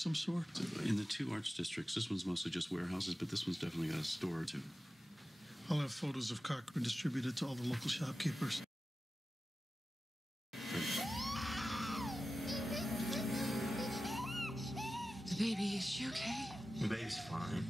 some sort? In the two arts districts, this one's mostly just warehouses, but this one's definitely got a store or two. I'll have photos of Cochrane distributed to all the local shopkeepers. The baby, is she okay? The baby's fine.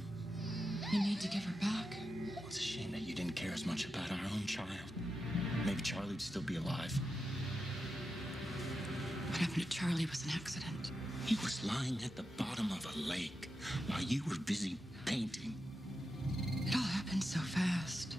You need to give her back. It's a shame that you didn't care as much about our own child. Maybe Charlie'd still be alive. What happened to Charlie was an accident. He was lying at the bottom of a lake while you were busy painting. It all happened so fast.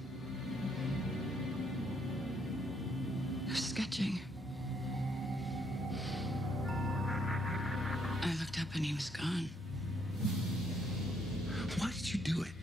I was sketching. I looked up and he was gone. Why did you do it?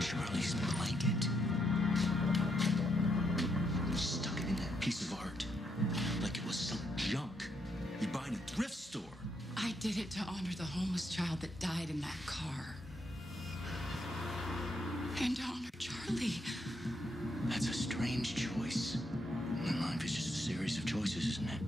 Charlie's blanket. Did it to honor the homeless child that died in that car. And to honor Charlie. That's a strange choice. Life is just a series of choices, isn't it?